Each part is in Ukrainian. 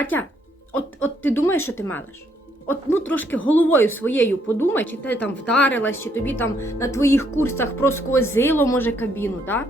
Катя, от, от ти думаєш, що ти мелеш? От ну трошки головою своєю подумай, чи ти там вдарилась, чи тобі там на твоїх курсах просквозило, може, кабіну, да?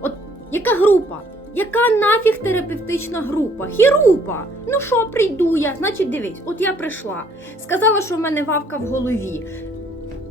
От яка група? Яка нафіг терапевтична група? Хірупа! Ну що, прийду я, значить, дивись, от я прийшла, сказала, що в мене вавка в голові.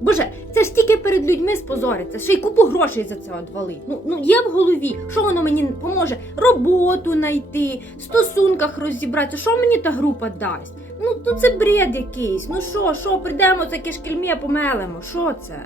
Боже, це ж тільки перед людьми спозориться, ще й купу грошей за це одвалить. Ну, ну є в голові, що воно мені поможе? Роботу знайти, в стосунках розібратися. Що мені та група дасть? Ну, то це бред якийсь. Ну що, що, прийдемо це кишкельмє помелемо. Що це?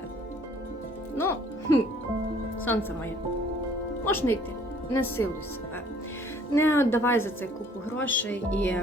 Ну, хм, сонце моє. Можна йти, не силуй себе. Не давай за це купу грошей і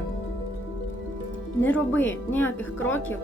не роби ніяких кроків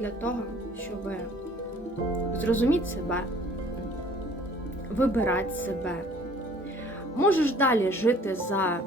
для того, щоб зрозуміти себе, вибирати себе. Можеш далі жити за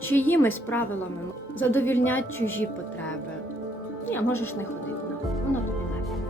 чиїмись правилами, задовільняти чужі потреби. Ні, можеш не ходити на воно тобі нафіг.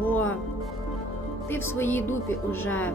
Бо ти в своїй дупі вже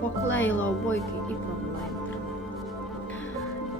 поклеїла обойки і провела інтернет.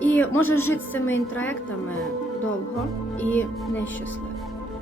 І можеш жити з цими інтроектами довго і нещасливо.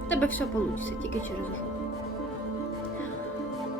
В тебе все вийде тільки через жопу.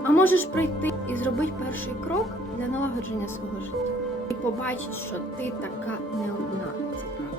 А можеш прийти і зробити перший крок для налагодження свого життя. І побачити, що ти така не одна. Це правда.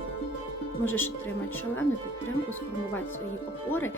Можеш отримати шалену підтримку, сформувати свої опори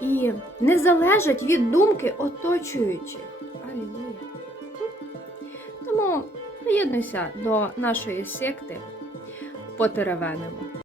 і не залежать від думки оточуючих. Алілуя. Тому приєднуйся до нашої секти по теревеному.